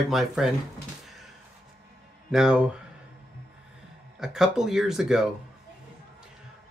my friend. Now, a couple years ago,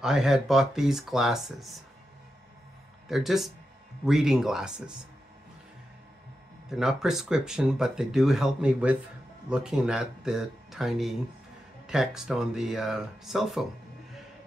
I had bought these glasses. They're just reading glasses. They're not prescription, but they do help me with looking at the tiny text on the uh, cell phone.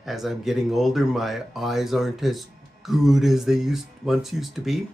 As I'm getting older, my eyes aren't as good as they used once used to be.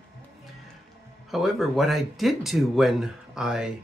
However, what I did do when I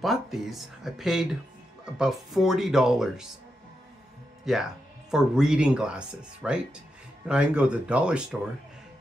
bought these, I paid about $40. Yeah, for reading glasses, right? You know, I can go to the dollar store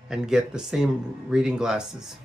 and get the same reading glasses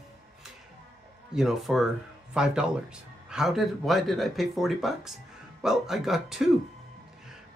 you know, for five dollars. How did why did I pay 40 bucks? Well, I got two.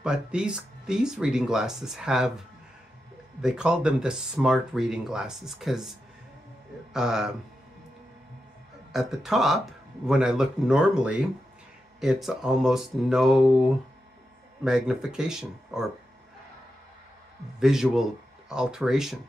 But these these reading glasses have they called them the smart reading glasses because uh, um, at the top, when I look normally, it's almost no magnification or visual alteration.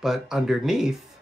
But underneath,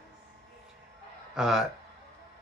uh,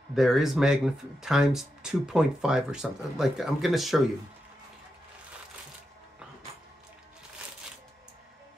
there is magnif times 2.5 or something. Like, I'm going to show you.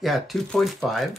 Yeah, 2.5.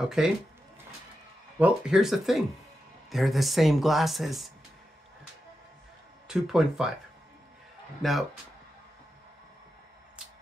Okay. Well, here's the thing. They're the same glasses. 2.5. Now,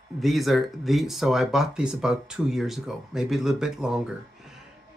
these are the so I bought these about two years ago, maybe a little bit longer.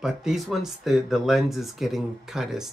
But these ones, the, the lens is getting kind of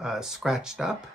uh, scratched up.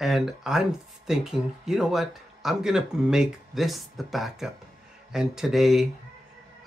And I'm thinking, you know what? I'm going to make this the backup. And today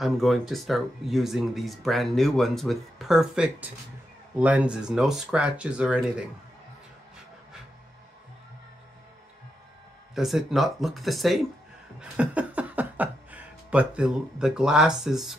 I'm going to start using these brand new ones with perfect lenses, no scratches or anything. Does it not look the same? but the, the glass is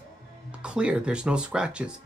clear. There's no scratches.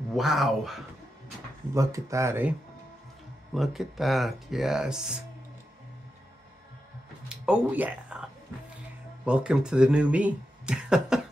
Wow. Look at that, eh? Look at that. Yes. Oh, yeah. Welcome to the new me.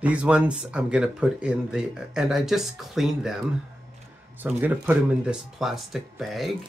These ones I'm to put in the, and I just cleaned them. So I'm to put them in this plastic bag.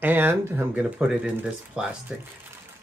And I'm to put it in this plastic,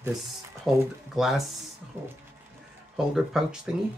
this hold glass holder pouch thingy.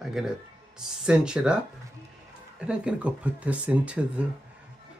I'm to cinch it up and I'm to go put this into the,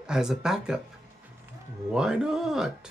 as a backup. Why not?